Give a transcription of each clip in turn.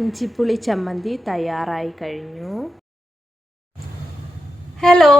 ഇഞ്ചിപ്പുളി ചമ്മന്തി തയ്യാറായി കഴിഞ്ഞു. ഹലോ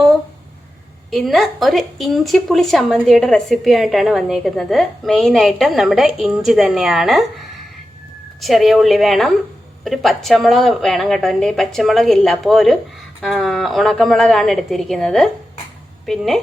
ഇന്ന് ഒരു ഇഞ്ചിപ്പുളി ചമ്മന്തിയുടെ റെസിപ്പി ആയിട്ടാണ് വന്നേക്കുന്നത്. മെയിൻ ഐറ്റം നമ്മുടെ ഇഞ്ചി തന്നെയാണ്. ചെറിയ ഉള്ളി വേണം ഒരു പച്ചമുളക് വേണം കേട്ടോ. എന്റെ പച്ചമുളക് ഇല്ല. അപ്പോൾ ഒരു ഉണക്കമുളകാണ് എടുത്തിരിക്കുന്നത്. പിന്നെ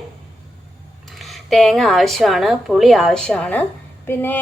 തേങ്ങ ആവശ്യമാണ് പുളി ആവശ്യമാണ്. പിന്നെ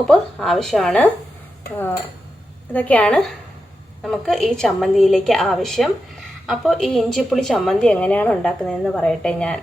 ഉപ്പ് ആവശ്യമാണ്. ഇതൊക്കെയാണ് നമുക്ക് ഈ ചമ്മന്തിയിലേക്ക് ആവശ്യം. അപ്പോൾ ഈ ഇഞ്ചിപ്പുളി ചമ്മന്തി എങ്ങനെയാണ് ഉണ്ടാക്കുന്നതെന്ന് പറയട്ടെ ഞാൻ.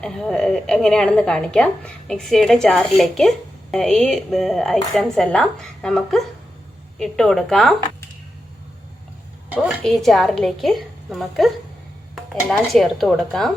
എങ്ങനെയാണെന്ന് കാണിക്കാം. മിക്സിയുടെ ജാറിലേക്ക് ഈ ഐറ്റംസ് എല്ലാം നമുക്ക് ഇട്ട് കൊടുക്കാം. അപ്പോൾ ഈ ജാറിലേക്ക് നമുക്ക് എല്ലാം ചേർത്ത് കൊടുക്കാം.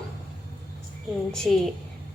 ഇഞ്ചി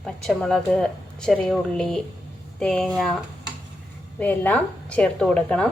പച്ചമുളക് ചെറിയ ഉള്ളി തേങ്ങ ഇവയെല്ലാം ചേർത്ത് കൊടുക്കണം.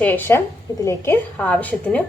ശേഷം ഇതിലേക്ക് ആവശ്യത്തിന്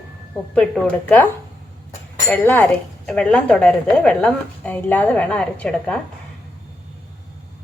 ഉപ്പിട്ട് കൊടുക്കുക. വെള്ളം അര വെള്ളം തുടരുത്. വെള്ളം ഇല്ലാതെ വേണം അരച്ചെടുക്കാൻ.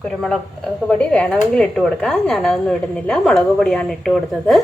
കുരുമുളക് പൊടി വേണമെങ്കിൽ ഇട്ട് കൊടുക്കാം. ഞാനതൊന്നും ഇടുന്നില്ല. മുളക് പൊടിയാണ് ഇട്ട് കൊടുത്തത്.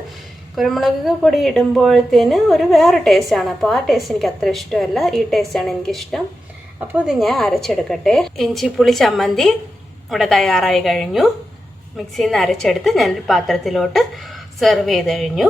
കുരുമുളക് പൊടി ഇടുമ്പോഴത്തേന് ഒരു വേറെ ടേസ്റ്റാണ് അപ്പോൾ ആ ടേസ്റ്റ് എനിക്ക് അത്ര ഇഷ്ടമല്ല. ഈ ടേസ്റ്റാണ് എനിക്കിഷ്ടം. അപ്പോൾ ഇത് ഞാൻ അരച്ചെടുക്കട്ടെ. ഇഞ്ചിപ്പുളി ചമ്മന്തി ഇവിടെ തയ്യാറായി കഴിഞ്ഞു. മിക്സിയിൽ നിന്ന് അരച്ചെടുത്ത് ഞാനൊരു പാത്രത്തിലോട്ട് സെർവ് ചെയ്ത് കഴിഞ്ഞു.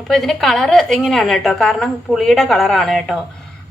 അപ്പോൾ ഇതിന് കളറ് ഇങ്ങനെയാണ് കേട്ടോ. കാരണം പുളിയുടെ കളറാണ് കേട്ടോ.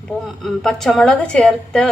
അപ്പം പച്ചമുളക് ചേർത്ത്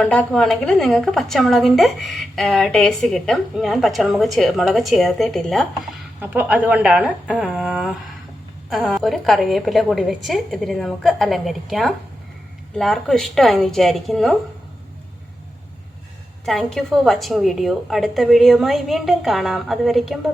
ഉണ്ടാക്കുവാണെങ്കിൽ നിങ്ങൾക്ക് പച്ചമുളകിന്റെ ടേസ്റ്റ് കിട്ടും. ഞാൻ പച്ചമുളക് മുളക് ചേർത്തിട്ടില്ല. അപ്പോൾ അതുകൊണ്ടാണ് ഒരു കറിവേപ്പില കൂടി വെച്ച് ഇതിന് നമുക്ക് അലങ്കരിക്കാം. എല്ലാവർക്കും ഇഷ്ടമായെന്ന് വിചാരിക്കുന്നു. Thank you for watching video അടുത്ത വീഡിയോയുമായി വീണ്ടും കാണാം. അതുവരയ്ക്കും ബൈ